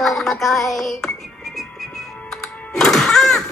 Sekali memakai. Tak,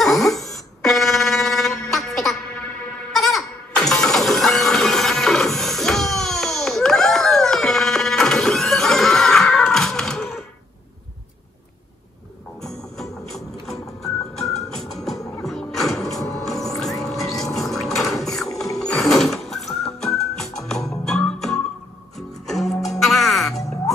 ah!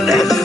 Can't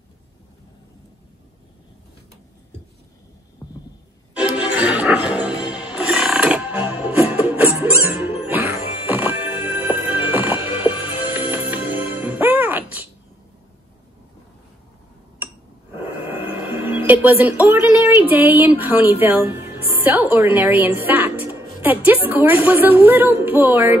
It was an ordinary day in Ponyville. So ordinary, in fact, that Discord was a little bored.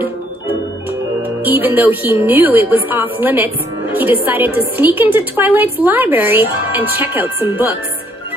Even though he knew it was off limits, he decided to sneak into Twilight's library and check out some books.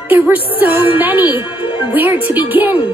There were so many. Where to begin?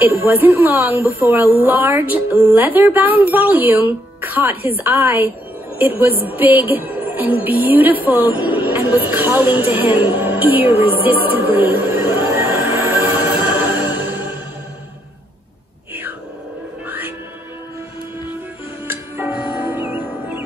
It wasn't long before a large, leather-bound volume caught his eye. It was big and beautiful was calling to him irresistibly.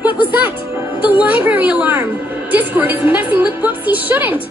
What was that? The library alarm! Discord is messing with books he shouldn't!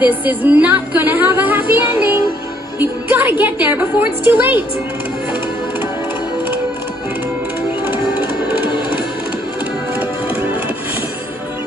This is not gonna have a happy ending! We've gotta get there before it's too late!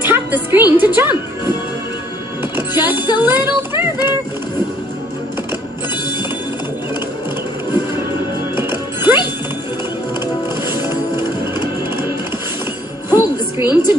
Tap the screen to jump!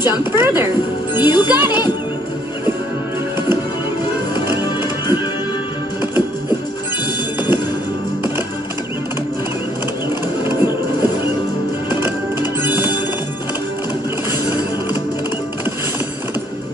jump further. You got it.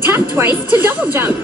Tap twice to double jump.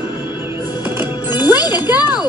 Way to go!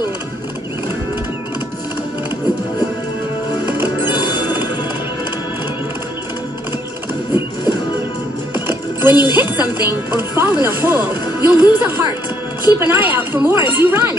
When you hit something or fall in a hole, you'll lose a heart. Keep an eye out for more as you run.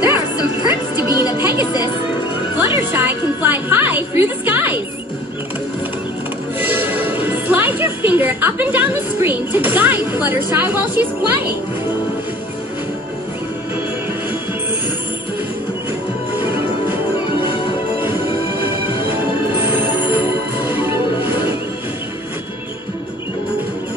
There are some perks to being a Pegasus. Fluttershy can fly high through the skies. Slide your finger up and down the screen to guide Fluttershy while she's flying.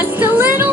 Just a little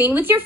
screen with your.